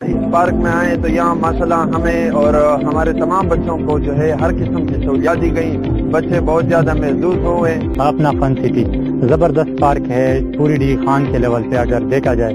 इस पार्क में आए तो यहाँ माशाल्लाह हमें और हमारे तमाम बच्चों को जो है हर किस्म की सहूलियात दी गई। बच्चे बहुत ज़्यादा महसूस हुए। अपना फन सिटी ज़बरदस्त पार्क है, पूरी डी खान के लेवल पे अगर देखा जाए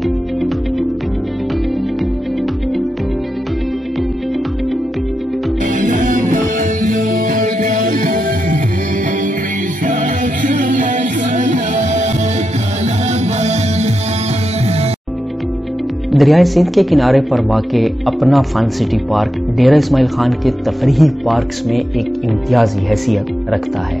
दरियाए सिंध के किनारे पर वाक़ अपना fun city park Dera Ismail Khan के तफरी पार्क्स में एक इम्तियाजी हैसियत रखता है।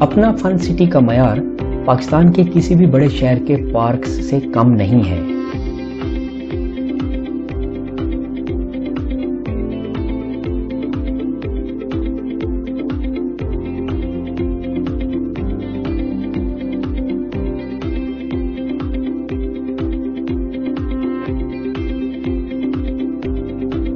अपना फन सिटी का मैार पाकिस्तान के किसी भी बड़े शहर के पार्क्स से कम नहीं है।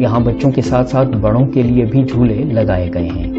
यहाँ बच्चों के साथ साथ बड़ों के लिए भी झूले लगाए गए हैं।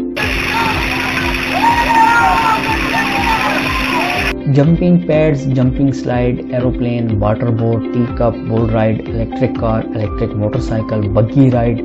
Jumping pads jumping slide aeroplane water boat tea cup bowl ride electric car electric motorcycle buggy ride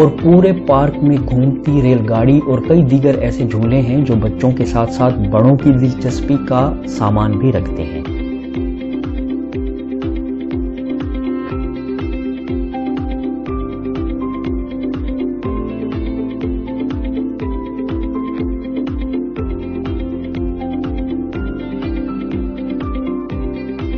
और पूरे पार्क में घूमती रेलगाड़ी और कई दीगर ऐसे झूले हैं जो बच्चों के साथ साथ बड़ों की दिलचस्पी का सामान भी रखते हैं।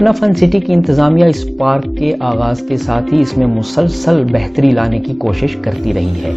अपना फन सिटी की इंतजामिया इस पार्क के आगाज़ के साथ ही इसमें मुसलसल बेहतरी लाने की कोशिश करती रही है।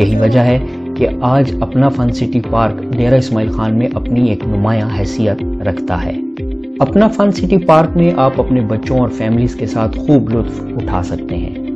यही वजह है कि आज अपना fun city park Dera Ismail Khan में अपनी एक नुमाया हैसियत रखता है। अपना फन सिटी पार्क में आप अपने बच्चों और फैमिलीज़ के साथ खूब लुत्फ उठा सकते हैं।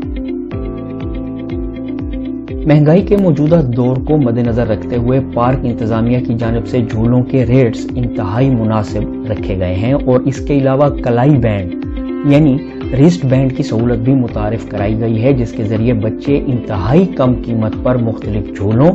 महँगाई के मौजूदा दौर को मद्देनजर रखते हुए पार्क इंतजामिया की जानब से झूलों के रेट्स इंतहाई मुनासिब रखे गए हैं और इसके अलावा कलाई बैंड, यानी रिस्ट बैंड की सहूलत भी मुतारफ कराई गई है, जिसके ज़रिए बच्चे इंतहाई कम कीमत पर मुख्तलिफ़ झूलों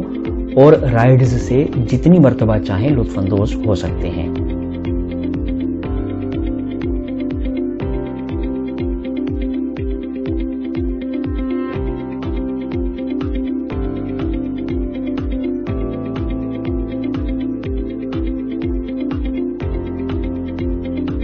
और राइड्स से जितनी मरतबा चाहें लुत्फानंदोज हो सकते हैं।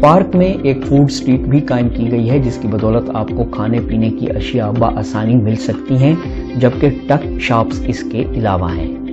पार्क में एक फ़ूड स्ट्रीट भी कायम की गई है, जिसकी बदौलत आपको खाने, पीने की अशिया आसानी मिल सकती हैं, जबकि टक शॉप्स इसके अलावा हैं।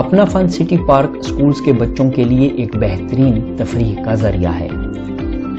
अपना फन सिटी पार्क स्कूल्स के बच्चों के लिए एक बेहतरीन तफरी का ज़रिया है।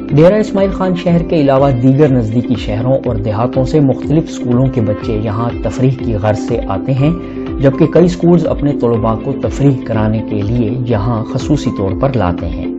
डेरा इस्माइल खान शहर के अलावा दीगर नज़दीकी शहरों और देहातों से मुख्तलिफ़ स्कूलों के बच्चे यहाँ तफरी की गर्ज से आते हैं, जबकि कई स्कूल्स अपने तलबा को तफरी कराने के लिए यहाँ खसूसी तौर पर लाते हैं।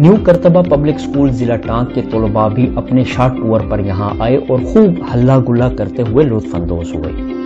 न्यू करतबा पब्लिक स्कूल जिला टांग के तलबा भी अपने शार्ट टूर पर यहाँ आए और खूब हल्ला गुल्ला करते हुए लुत्फानंदोज हुए।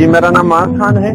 जी मेरा नाम मार खान है।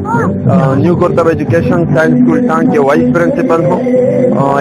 New Qurtuba education science school Tank के वाइस प्रिंसिपल हूँ।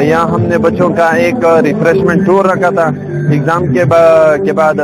यहाँ हमने बच्चों का एक रिफ्रेशमेंट टूर रखा था एग्ज़ाम के, बा, के बाद।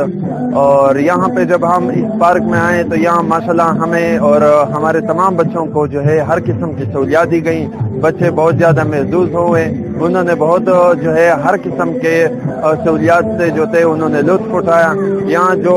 और यहाँ पे जब हम इस पार्क में आए तो यहाँ माशाल्लाह हमें और हमारे तमाम बच्चों को जो है हर किस्म की सहूलियात दी गई। बच्चे बहुत ज़्यादा महसूस हुए उन्होंने बहुत जो है, हर किस्म के सहूलियात से जो थे, उन्होंने लुत्फ उठाया। यहाँ जो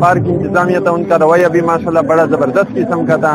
पार्क इंतजामिया था, उनका रवैया भी माशाल्लाह बड़ा ज़बरदस्त किस्म का था।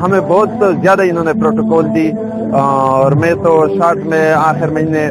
हमें बहुत ज़्यादा इन्होंने प्रोटोकॉल दी और मैं तो शार्ट में आखिर महीने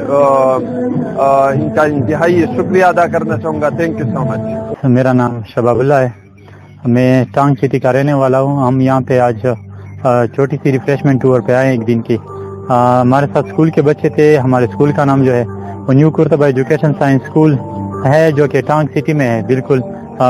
इनका इंतहाई शुक्रिया अदा करना चाहूँगा। थैंक यू सो मच मेरा नाम शबाबुल्ला है। मैं टांग सिटी का रहने वाला हूँ। हम यहाँ पे आज छोटी सी रिफ्रेशमेंट टूर पे आए एक दिन की। हमारे साथ स्कूल के बच्चे थे हमारे स्कूल का नाम जो है वो new Qurtuba education science school है जो कि टांग सिटी में है बिल्कुल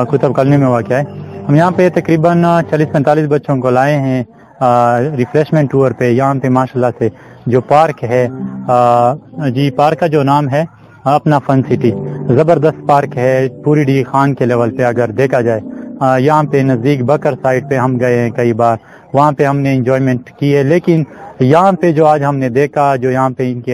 कुतुब कॉलोनी में वाक़ है। हम यहाँ पे तकरीबन चालीस पैंतालीस बच्चों को लाए हैं रिफ्रेशमेंट टूर पे यहाँ पे माशाल्लाह से जो पार्क है अ, जी पार्क का जो नाम है अपना फन सिटी ज़बरदस्त पार्क है पूरी डी खान के लेवल पे अगर देखा जाए यहाँ पे नज़दीक बकर साइड पे हम गए हैं कई बार। वहाँ पे हमने इंजॉयमेंट की है लेकिन यहाँ पे जो आज हमने देखा जो यहाँ पे इनके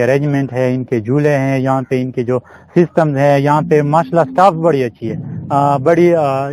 अरेंजमेंट है इनके झूले हैं यहाँ पे इनके जो सिस्टम है यहाँ पे माशाल्लाह स्टाफ बड़ी अच्छी है। अ, बड़ी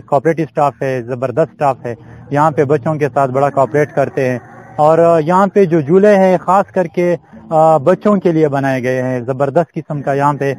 कॉपरेटिव स्टाफ है ज़बरदस्त स्टाफ है। यहाँ पे बच्चों के साथ बड़ा कॉपरेट करते हैं। और यहाँ पे जो झूले हैं खास करके बच्चों के लिए बनाए गए हैं। ज़बरदस्त किस्म का यहाँ पे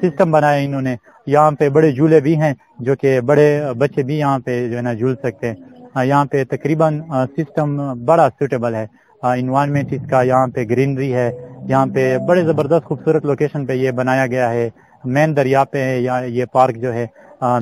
सिस्टम बनाया इन्होंने। यहाँ पे बड़े झूले भी हैं, जो कि बड़े बच्चे भी यहाँ पे जो है ना झूल सकते हैं। यहाँ पे तकरीबन सिस्टम बड़ा सूटेबल है। इन्वायरमेंट इसका यहाँ पे ग्रीनरी है। यहाँ पे बड़े ज़बरदस्त खूबसूरत लोकेशन पे ये बनाया गया है। मेन दरिया पे है या ये पार्क जो है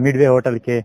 मिडवे होटल के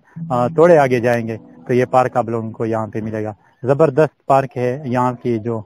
थोड़े आगे जाएँगे। तो ये पार्क आप लोगों को यहाँ पे मिलेगा। ज़बरदस्त पार्क है यहाँ की जो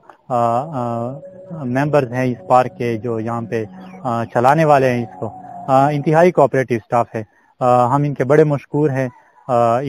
मेंबर्स हैं इस पार्क के जो यहाँ पे अ, चलाने वाले हैं इसको। इंतहाई कोऑपरेटिव स्टाफ है। अ, हम इनके बड़े मशहूर हैं।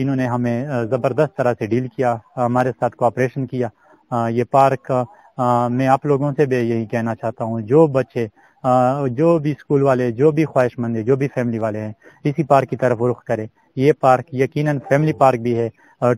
इन्होंने हमें ज़बरदस्त तरह से डील किया हमारे साथ कोऑपरेशन किया। अ, ये पार्क अ, मैं आप लोगों से भी यही कहना चाहता हूँ जो बच्चे अ, जो भी स्कूल वाले जो भी ख्वाहिशमंद जो भी फैमिली वाले हैं इसी पार्क की तरफ़ रुख करें। ये पार्क यकीनन फैमिली पार्क भी है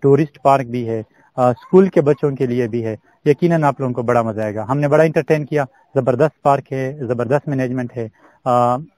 टूरिस्ट पार्क भी है स्कूल के बच्चों के लिए भी है। यकीनन आप लोगों को बड़ा मज़ा आएगा। हमने बड़ा इंटरटेन किया। ज़बरदस्त पार्क है ज़बरदस्त मैनेजमेंट है। अ,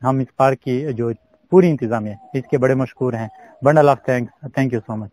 हम इस पार्क की जो पूरी इंतज़ाम है इसके बड़े मशहूर हैं। Bundle of thanks thank you so much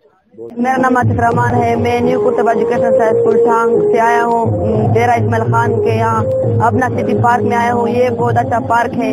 मेरा नाम आतिफ रहमान है। मैं न्यू कुर्तबा एजुकेशन स्कूल टांग से आया हूँ। डेरा इस्माइल खान के यहाँ। अपना सिटी पार्क में आया हूँ। ये बहुत अच्छा पार्क है।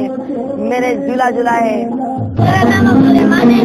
मैंने झूला झूला है। रहमान है।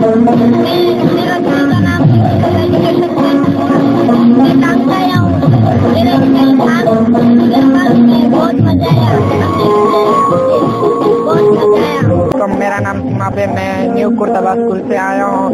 मैं पे न्यू कुर्तबा स्कूल से आया हूँ।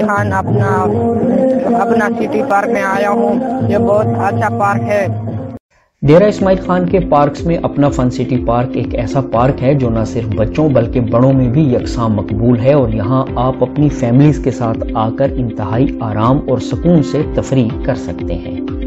खान अपना अपना सिटी पार्क में आया हूँ। ये बहुत अच्छा पार्क है। डेरा इस्माइल खान के पार्क्स में अपना फन सिटी पार्क एक ऐसा पार्क है जो न सिर्फ़ बच्चों बल्कि बड़ों में भी यकसा मकबूल है और यहाँ आप अपनी फैमिलीज़ के साथ आकर इंतहाई आराम और सुकून से तफरी कर सकते हैं।